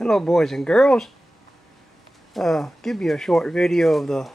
Hello boys and girls. Uh, give you a short video of the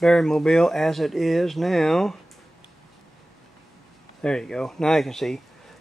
Barrymobile as it is now. There you go. Now you can see. You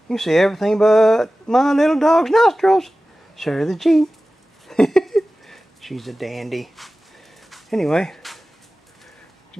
can see everything but my little dog's nostrils. Shirley Jean. She's a dandy. Anyway,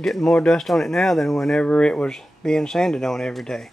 getting more dust on it now than whenever it was being sanded on every day.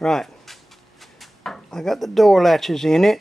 Right. I got the door latches in it.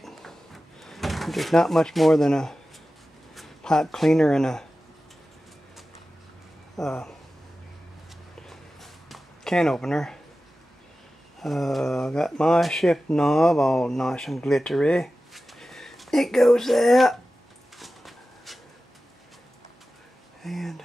There's not much more than a pipe cleaner and a uh, can opener. Uh, got my shift knob all nice and glittery. It goes there. And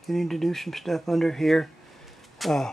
beginning to do some stuff under here. Uh,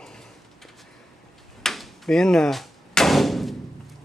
been, uh,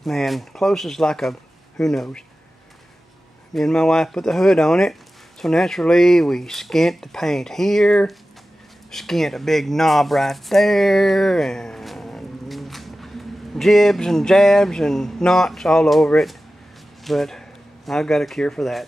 man, closes like a, who knows. Me and my wife put the hood on it. So naturally we skint the paint here, skint a big knob right there, and jibs and jabs and knots all over it. But I've got a cure for that.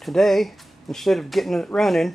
Today, instead of getting it running,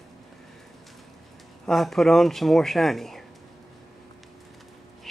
I put on some more shiny.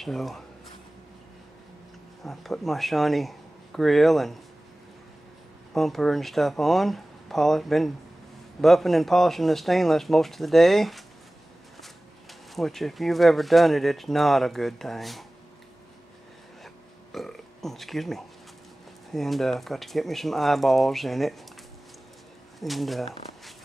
So I put my shiny grill and bumper and stuff on. Polish, been buffing and polishing the stainless most of the day. Which if you've ever done it, it's not a good thing. Excuse me. And uh, got to get me some eyeballs in it. And uh,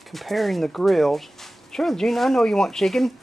comparing the grills. Shirley Jean, I know you want chicken.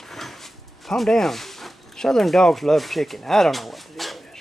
Calm down. Southern dogs love chicken. I don't know what the deal is.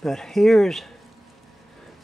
But here's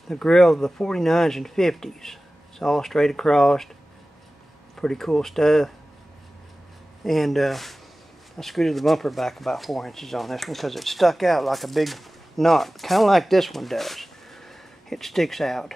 the grill of the 49s and 50s. It's all straight across. Pretty cool stuff. And uh, I scooted the bumper back about four inches on this one because it stuck out like a big knot. Kind of like this one does. It sticks out.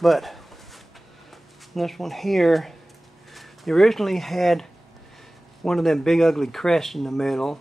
But this one here, originally had one of them big ugly crests in the middle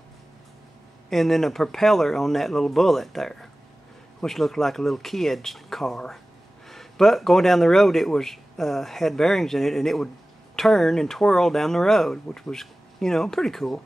and then a propeller on that little bullet there which looked like a little kid's car. But going down the road, it was uh, had bearings in it, and it would turn and twirl down the road, which was, you know, pretty cool.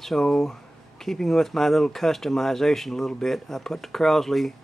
So, keeping with my little customization a little bit, I put the Crosley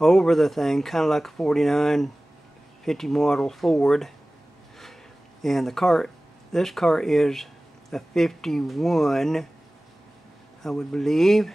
over the thing, kind of like a 49 50 model Ford. And the car, this car is a 51, I would believe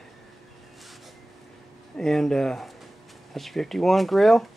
and uh, that's 51 grill.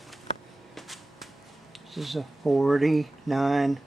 This is a 49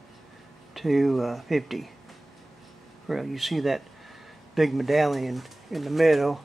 to uh, 50 grill. You see that big medallion in the middle,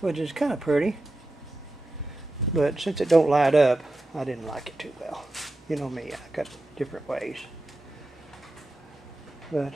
which is kind of pretty. But since it don't light up, I didn't like it too well. You know me, I got different ways. But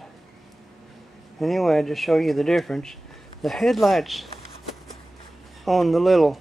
anyway, I just show you the difference. The headlights on the little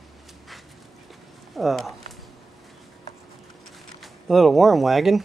uh, little worm wagon.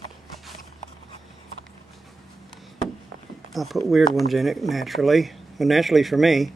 I put weird ones in it naturally. Well, naturally for me.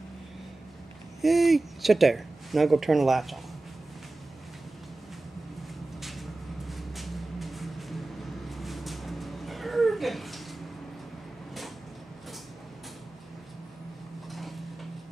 Hey, sit there. Now go turn the lights on.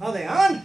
Are they on?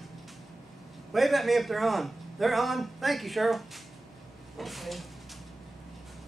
Wave me if they're on. They're on. Thank you, Cheryl. Okay.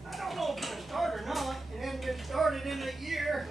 I don't know if it's start or not. It hasn't been started in a year.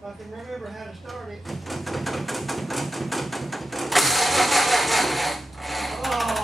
If I can remember how to start it. Oh.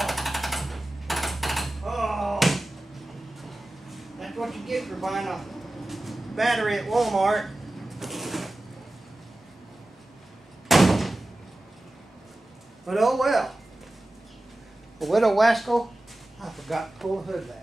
Oh. That's what you get for buying a battery at Walmart. But oh well. A Widow Wasco, I forgot to pull a hood latch.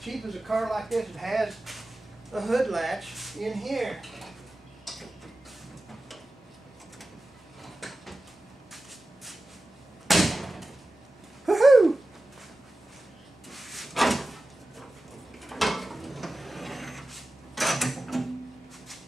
Cheap as a car like this, it has a hood latch in here.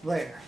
There.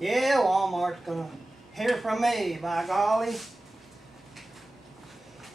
Yeah, Walmart's gonna hear from me, by golly.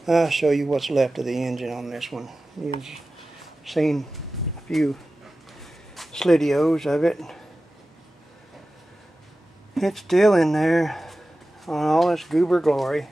I'll show you what's left of the engine on this one. You've seen a few slitios of it. It's still in there on all its goober glory.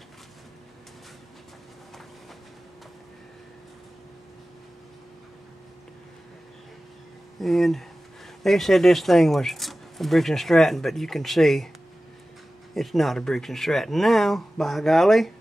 And they said this thing was a Briggs & Stratton, but you can see it's not a Briggs & Stratton now, by golly.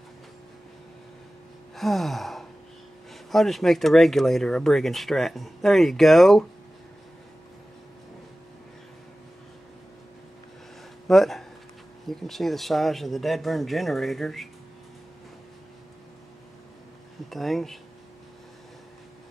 I'll just make the regulator a Briggs & Stratton. There you go. But you can see the size of the dead burn generators and things.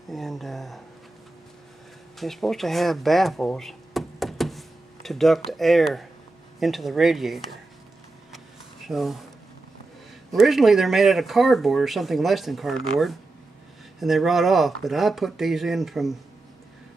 And uh, they're supposed to have baffles to duct air into the radiator. So originally they're made out of cardboard or something less than cardboard and they rot off but I put these in from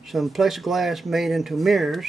some plexiglass made into mirrors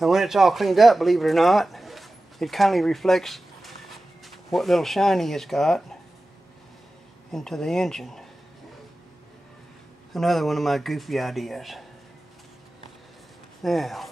and when it's all cleaned up believe it or not it kindly reflects what little shiny it's got into the engine. Another one of my goofy ideas. Now,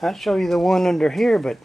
I'd show you the one under here, but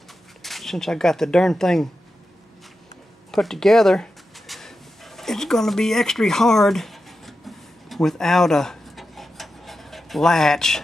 since I got the darn thing put together, it's going to be extra hard without a latch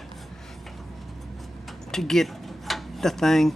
to get the thing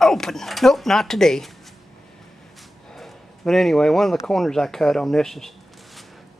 open. Nope, not today. But anyway, one of the corners I cut on this is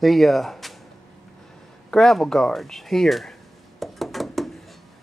the uh, gravel guards here.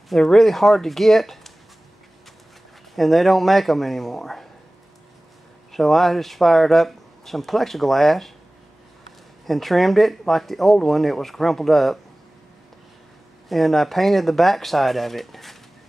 They're really hard to get and they don't make them anymore. So I just fired up some plexiglass and trimmed it like the old one. It was crumpled up. And I painted the back side of it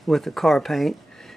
with the car paint.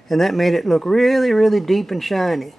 And that made it look really really deep and shiny.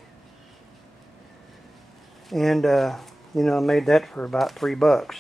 And uh, you know I made that for about three bucks.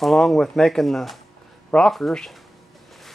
Along with making the rockers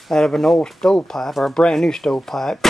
out of an old stovepipe or a brand new stovepipe.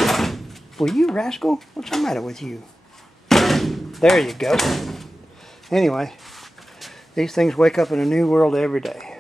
Will you rascal? What's the matter with you there you go anyway these things wake up in a new world every day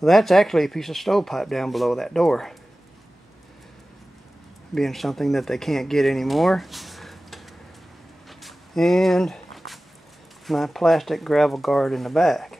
well, that's actually a piece of stovepipe down below that door being something that they can't get anymore. And my plastic gravel guard in the back.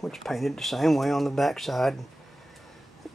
Which painted the same way on the back side.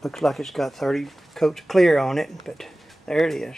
Looks like it's got 30 coats clear on it, but there it is.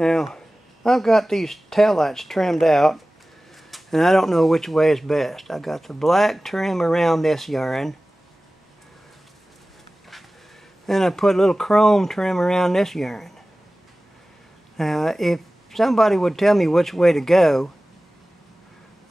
Now, I've got these tail lights trimmed out, and I don't know which way is best. I've got the black trim around this yarn, then I put a little chrome trim around this yarn. Now, if somebody would tell me which way to go,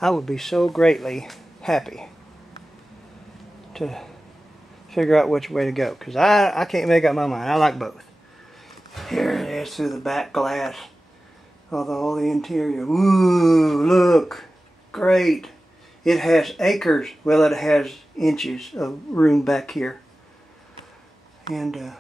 I would be so greatly happy to figure out which way to go. Because I, I can't make up my mind. I like both. Here it is through the back glass of all the interior. Ooh, look. Great. It has acres. Well, it has inches of room back here. And uh,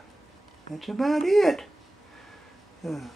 that's about it. Uh,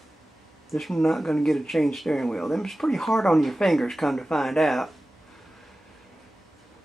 this one's not going to get a chain steering wheel. Them is pretty hard on your fingers, come to find out.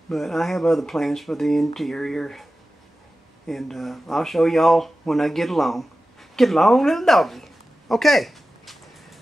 But I have other plans for the interior. And uh, I'll show y'all when I get along. Get along, little doggy. Okay.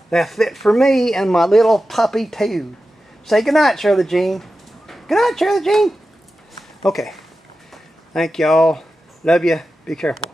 That's it for me and my little puppy too. Say goodnight, Shirley Jean. Goodnight, Shirley Jean. Okay. Thank y'all. Love you. Be careful.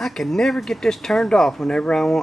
I can never get this turned off whenever I want